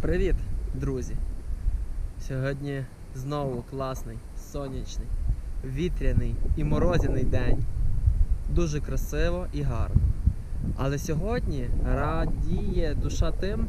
Привіт, друзі! Сьогодні знову класний, сонячний, вітряний і морозяний день. Дуже красиво і гарно. Але сьогодні радіє душа тим,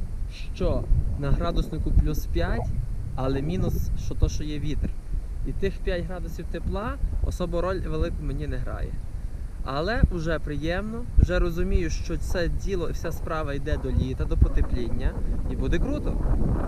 що на градуснику плюс 5, але мінус, що то, що є вітер. І тих 5 градусів тепла особо роль велику мені не грає. Але вже приємно, вже розумію, що це діло і вся справа йде до літа, до потепління, і буде круто.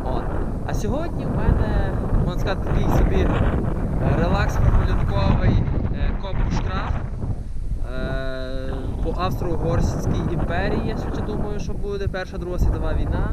От. А сьогодні в мене, можна сказати, такий собі е, релакс прогулянковий е, коп штраф е, по Австро-Угорській імперії. Я ще думаю, що буде Перша Друга світова війна.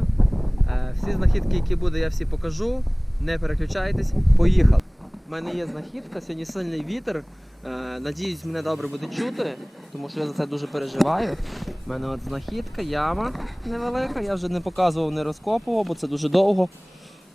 Всі знахідки, які буде, я всі покажу. Не переключайтесь, поїхали. У мене є знахідка, сьогодні сильний вітер. Е, Надіюсь, мене добре буде чути, тому що я за це дуже переживаю. У мене от знахідка, яма невелика, я вже не показував, не розкопував, бо це дуже довго.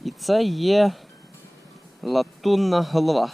І це є латунна голова.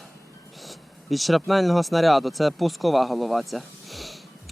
Від шрапнельного снаряду, це пускова голова ця.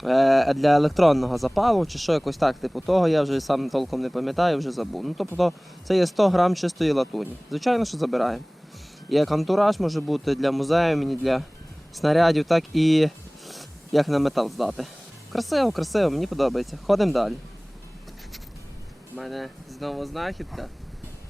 Е, Для електронного запалу чи що якось так, типу того, я вже сам толком не пам'ятаю, вже забув. Ну тобто це є 100 грам чистої латуні. Звичайно, що забираємо. Як антураж може бути для музею, мені для снарядів, так і як на метал здати. Красиво, красиво, мені подобається. Ходимо далі. У мене знову знахідка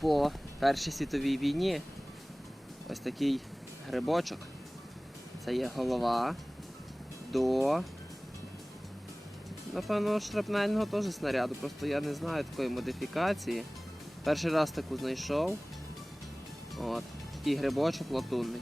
по Першій світовій війні. Ось такий грибочок. Це є голова до. Напевно, шрапнельного теж снаряду. Просто я не знаю такої модифікації. Перший раз таку знайшов. От. Такий грибочок латунний.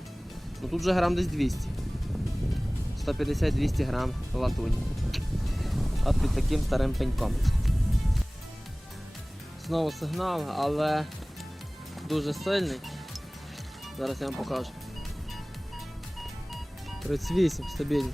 Ну тут вже грам десь 200. 150-200 грам латуні. От під таким старим пеньком. Знову сигнал, але дуже сильний. Зараз я вам покажу. 38 стабільно.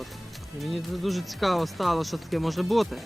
От. І мені дуже цікаво стало, що таке може бути.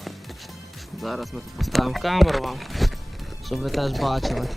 Зараз ми тут поставимо камеру вам, щоб ви теж бачили,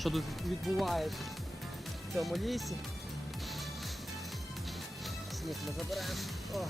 що тут відбувається в цьому лісі. Сніг ми заберемо. О.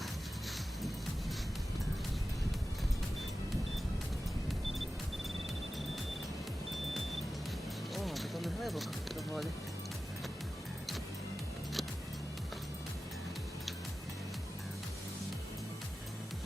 Тут не глибоко доволі.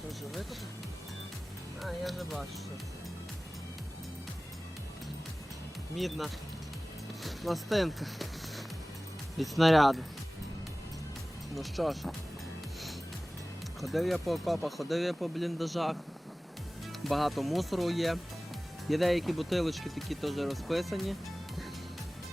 Що вже викопав? А, я вже бачу, що це. Мідна пластинка від снаряду. Ну що ж, ходив я по окопах, ходив я по бліндажах, багато мусору є. Є деякі бутилочки такі теж розписані.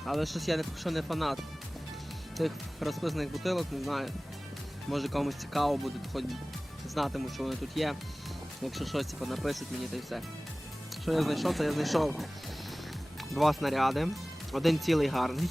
Але щось я не, що не фанат тих розписаних бутилок, не знаю. Може комусь цікаво буде, хоч знатиму, що вони тут є. Якщо щось типу, напишуть мені та й все. Що я знайшов, це я знайшов два снаряди. Один цілий гарний.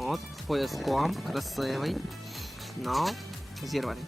От, з пояском, красивий. Ну, зірваний.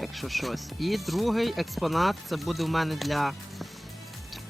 Якщо щось. І другий експонат це буде в мене для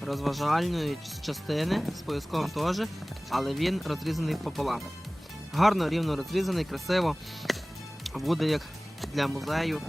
розважальної частини з пояском теж, але він розрізаний пополам. Гарно, рівно розрізаний, красиво. Буде як для музею,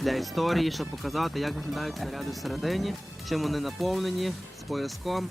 для історії, щоб показати, як виглядають снаряди всередині, чим вони наповнені, з пояском,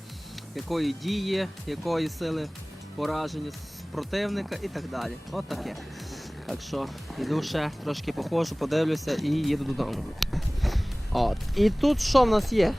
якої дії, якої сили пораження противника і так далі. От таке. Так що йду ще трошки походжу, подивлюся і їду додому. От. І тут що в нас є?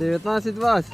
19.20.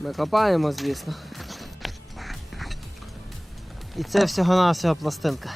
Ми копаємо, звісно. І це всього-навсього пластинка.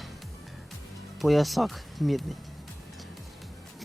Поясок мідний.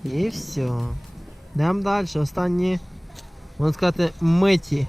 І все. Йдемо далі. Останні, можна сказати, миті.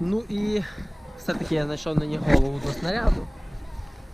Ну і все-таки я знайшов на ній голову до снаряду.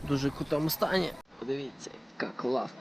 Дуже крутому стані. Подивіться, яка класна.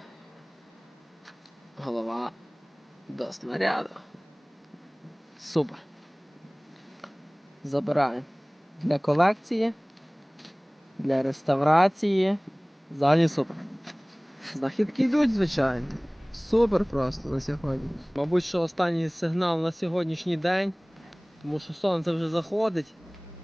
Голова до снаряду. Супер. Забираємо. Для колекції, для реставрації. Взагалі супер. Знахідки йдуть, звичайно. Супер просто на сьогодні. Мабуть, що останній сигнал на сьогоднішній день, тому що сонце вже заходить.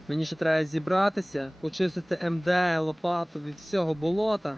Мені ще треба зібратися, почистити МД, лопату від всього болота.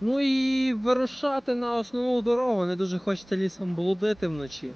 Ну і вирушати на основну дорогу. Не дуже хочеться лісом блудити вночі.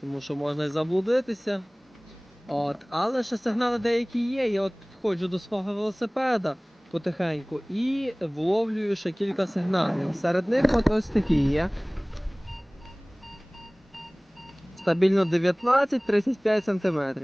Тому що можна і заблудитися. От, але ще сигнали деякі є. Я от підходжу до свого велосипеда потихеньку і вловлюю ще кілька сигналів. Серед них от ось такі є. Стабільно 19-35 см.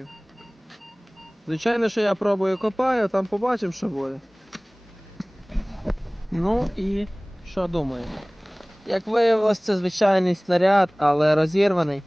Звичайно, що я пробую копаю, там побачимо, що буде. Ну і що думаю? Як виявилось, це звичайний снаряд, але розірваний.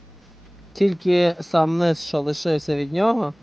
Тільки сам низ, що лишився від нього.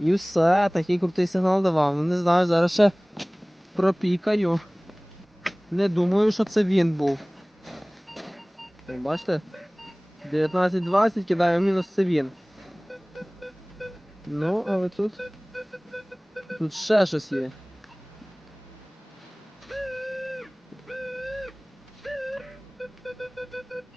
І все, такий крутий сигнал давав. Ну не знаю, зараз ще пропікаю. Не думаю, що це він був. Бачите? 19-20 кидаю мінус це він. Ну, але тут. Тут ще щось є.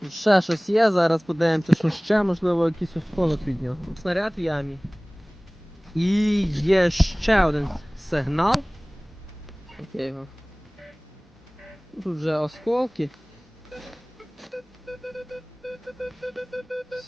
Тут Ще щось є, зараз подивимося, що ще, можливо, якийсь осколок від нього. Снаряд в ямі. І є ще один сигнал. Окей. Тут вже осколки.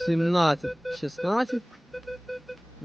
17, 16.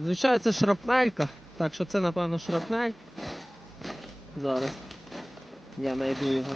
Звичайно, це шрапнелька, так що це напевно шрапнель. Зараз я знайду його.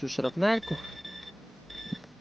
Цю шрапнельку.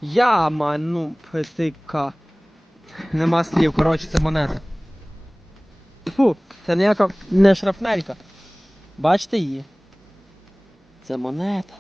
Яма, ну, петика. Нема слів, коротше, це монета. Фу, це ніяка не шрапнелька. Бачите її? Це монета.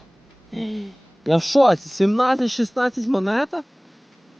Я в шоці, 17-16 монета?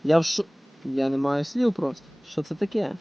Я в шо... Я не маю слів просто. Що це таке?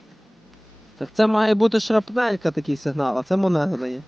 Так це має бути шрапнелька такий сигнал, а це монета дає.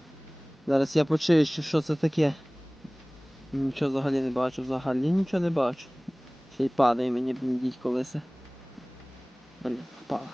Зараз я почищу, що це таке. Нічого взагалі не бачу, взагалі нічого не бачу. Ще й падає мені бндіть колеса. Блін, впала.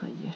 А є.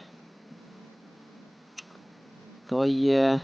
То є.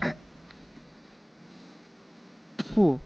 Фу.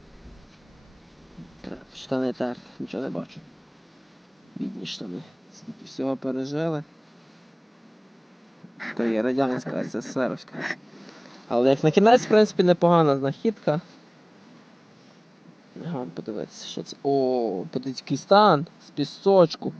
Штани терти, нічого не бачу. Бідні штани. Всього пережили. То є радянська СССРська. Але як на кінець, в принципі, непогана знахідка. Ага, подивитися, що це. О, стан з пісочку.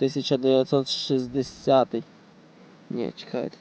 1960. Ні, чекайте,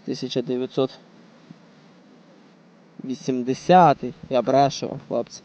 1980. Я брешу, хлопці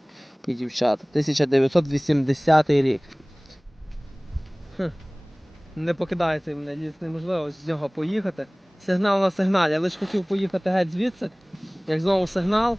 і дівчата. 1980 рік. Хм. Не покидається мене ліс, неможливо з нього поїхати. Сигнал на сигналі. Я лише хотів поїхати геть звідси. Як знову сигнал,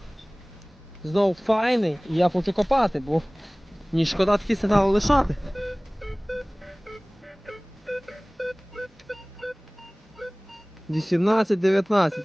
знову файний, і я хочу копати, бо ні шкода такі сигнали лишати. Вісімнадцять, 19.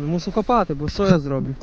Ну, мушу копати, бо що я зроблю?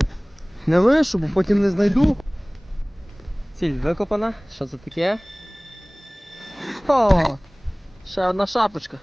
Не лишу, бо потім не знайду. Ціль викопана. Що це таке? О! Ще одна шапочка.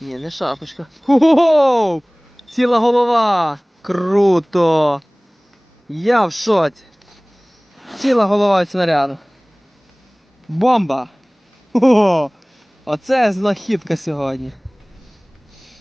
Ні, не шапочка. Хо-хо! Ціла голова! Круто! Я в шоці! Ціла голова від снаряду. Бомба! О! Оце знахідка сьогодні.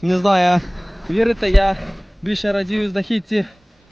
Не знаю, вірите, я більше радію знахідці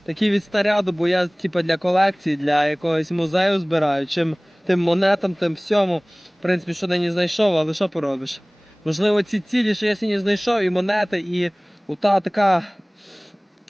такі від снаряду, бо я типу, для колекції, для якогось музею збираю, чим тим монетам, тим всьому. В принципі, що нині знайшов, але що поробиш? Можливо, ці цілі, що я сьогодні знайшов, і монети, і ота така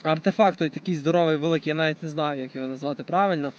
артефакт, той такий здоровий, великий, я навіть не знаю, як його назвати правильно.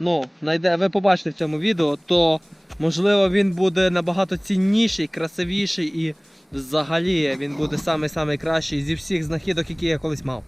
Ну, найде, ви побачите в цьому відео, то можливо він буде набагато цінніший, красивіший і взагалі він буде самий-самий кращий зі всіх знахідок, які я колись мав.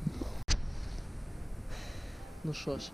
Ну що ж,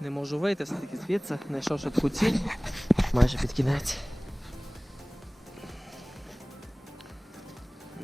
не можу вийти все-таки звідси, знайшов таку ціль, майже під кінець.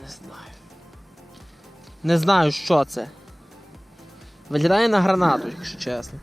Не знаю. Не знаю, що це. Виглядає на гранату, якщо чесно.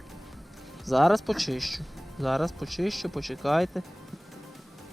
Зараз почищу. Зараз почищу, почекайте.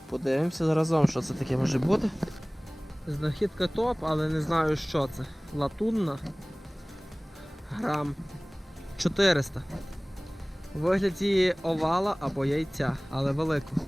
Подивимося разом, що це таке може бути. Знахідка топ, але не знаю, що це. Латунна. Грам 400. У вигляді овала або яйця, але великого.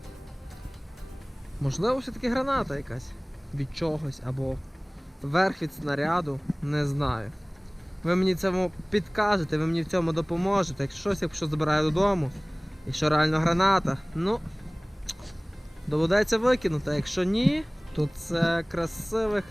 Можливо, все-таки граната якась від чогось, або верх від снаряду, не знаю. Ви мені цьому підкажете, ви мені в цьому допоможете. Якщо щось, якщо забираю додому, якщо реально граната, ну доведеться викинути. А Якщо ні, то це красивих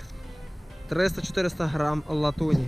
300-400 грам латуні.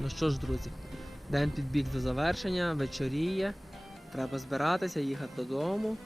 Ну що ж, друзі, день підбіг до завершення, вечоріє. Треба збиратися, їхати додому.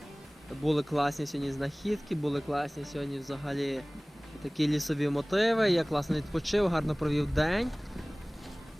Були класні сьогодні знахідки, були класні сьогодні взагалі такі лісові мотиви. Я класно відпочив, гарно провів день.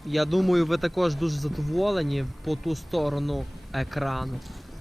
Я думаю, ви також дуже задоволені по ту сторону екрану.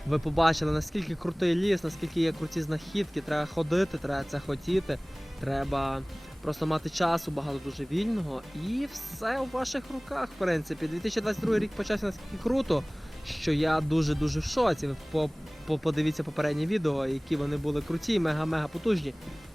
Ви побачили, наскільки крутий ліс, наскільки є круті знахідки, треба ходити, треба це хотіти. Треба просто мати часу багато дуже вільного. І все у ваших руках, в принципі. 2022 рік почався наскільки круто, що я дуже-дуже в шоці. Ви по, по, подивіться попередні відео, які вони були круті, мега-мега потужні,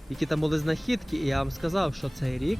які там були знахідки, і я вам сказав, що цей рік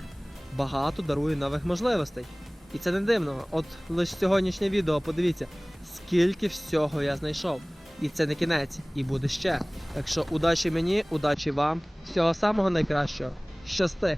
багато дарує нових можливостей. І це не дивно. От лише сьогоднішнє відео, подивіться, скільки всього я знайшов. І це не кінець, і буде ще. Так що удачі мені, удачі вам, всього самого найкращого. Щасти!